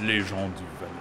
les gens du Vanout.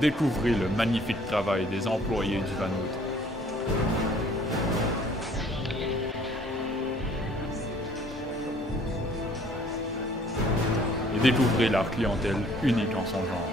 Découvrez le magnifique travail des employés du Vanout. Et découvrez leur clientèle unique en son genre.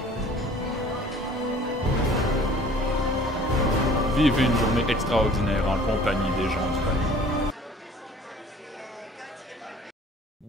Vivez une journée extraordinaire en compagnie des gens du Vanout.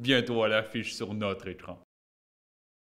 Bientôt à l'affiche sur notre écran.